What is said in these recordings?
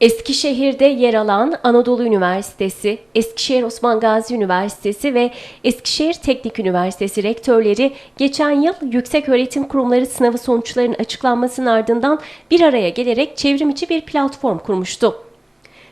Eskişehir'de yer alan Anadolu Üniversitesi, Eskişehir Osman Gazi Üniversitesi ve Eskişehir Teknik Üniversitesi rektörleri geçen yıl Yükseköğretim Kurumları sınavı sonuçlarının açıklanmasının ardından bir araya gelerek çevrimiçi bir platform kurmuştu.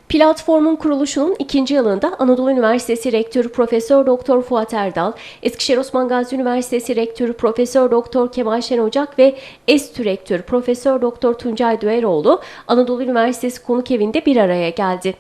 Platformun kuruluşunun ikinci yılında Anadolu Üniversitesi Rektörü Profesör Doktor Fuat Erdal, Eskişehir Osman Gazi Üniversitesi Rektörü Profesör Doktor Kemal Şen Ocak ve ESTÜ Rektörü Profesör Doktor Tuncay Düeroğlu Anadolu Üniversitesi Konuk Evi'nde bir araya geldi.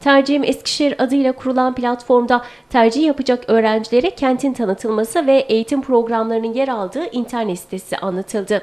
Tercihim Eskişehir adıyla kurulan platformda tercih yapacak öğrencilere kentin tanıtılması ve eğitim programlarının yer aldığı internet sitesi anlatıldı.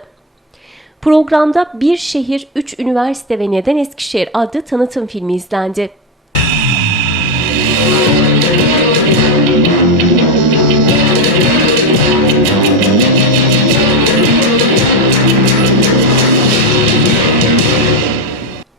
Programda Bir Şehir, Üç Üniversite ve Neden Eskişehir adlı tanıtım filmi izlendi.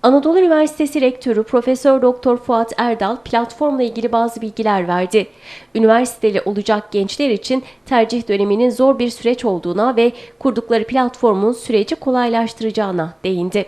Anadolu Üniversitesi Rektörü Profesör Doktor Fuat Erdal platformla ilgili bazı bilgiler verdi. Üniversiteli olacak gençler için tercih döneminin zor bir süreç olduğuna ve kurdukları platformun süreci kolaylaştıracağına değindi.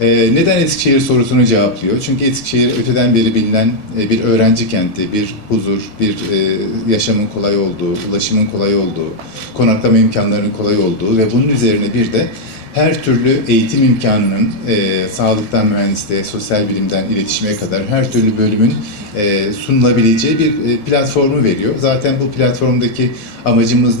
Ee, neden Eskişehir sorusunu cevaplıyor. Çünkü Eskişehir öteden beri bilinen e, bir öğrenci kenti, bir huzur, bir e, yaşamın kolay olduğu, ulaşımın kolay olduğu, konaklama imkanlarının kolay olduğu ve bunun üzerine bir de her türlü eğitim imkanının e, sağlıktan mühendisliğe, sosyal bilimden iletişime kadar her türlü bölümün e, sunulabileceği bir e, platformu veriyor. Zaten bu platformdaki amacımız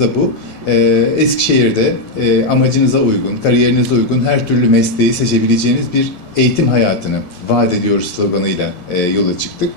da bu. E, Eskişehir'de e, amacınıza uygun, kariyerinize uygun her türlü mesleği seçebileceğiniz bir eğitim hayatını vaat ediyoruz sloganıyla e, yola çıktık.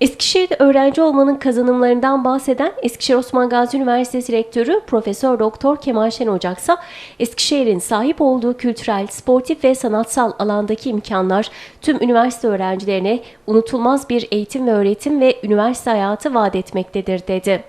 Eskişehir'de öğrenci olmanın kazanımlarından bahseden Eskişehir Osman Gazi Üniversitesi Rektörü Profesör Doktor Kemal Şen Ocaksa Eskişehir'in sahip olduğu kültürel, sportif ve sanatsal alandaki imkanlar tüm üniversite öğrencilerine unutulmaz bir eğitim ve öğretim ve üniversite hayatı vaat etmektedir dedi.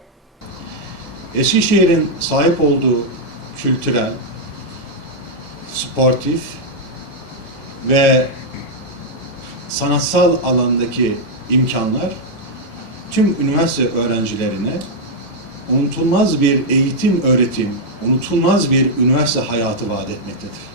Eskişehir'in sahip olduğu kültürel, sportif ve sanatsal alandaki imkanlar tüm üniversite öğrencilerine unutulmaz bir eğitim öğretim, unutulmaz bir üniversite hayatı vaat etmektedir.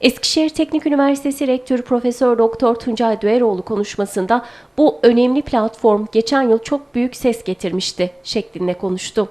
Eskişehir Teknik Üniversitesi Rektörü Profesör Doktor Tuncay Düeroğlu konuşmasında bu önemli platform geçen yıl çok büyük ses getirmişti şeklinde konuştu.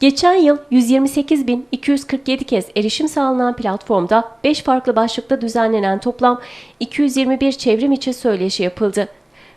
Geçen yıl 128.247 kez erişim sağlanan platformda 5 farklı başlıkta düzenlenen toplam 221 çevrim içi söyleşi yapıldı.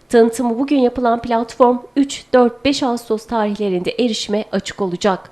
Tanıtımı bugün yapılan platform 3, 4, 5 Ağustos tarihlerinde erişime açık olacak.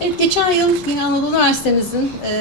Evet, geçen yıl yine Anadolu Üniversitemizin e,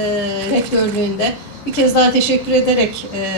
rektörlüğünde bir kez daha teşekkür ederek e,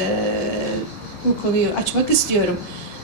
bu konuyu açmak istiyorum.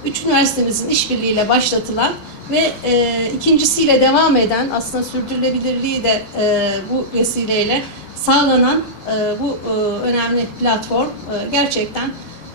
Üç üniversitemizin işbirliğiyle başlatılan ve e, ikincisiyle devam eden aslında sürdürülebilirliği de e, bu vesileyle sağlanan e, bu e, önemli platform e, gerçekten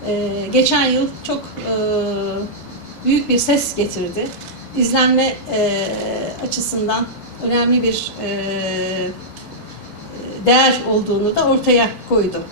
e, geçen yıl çok e, büyük bir ses getirdi. İzlenme e, açısından önemli bir e, değer olduğunu da ortaya koydu.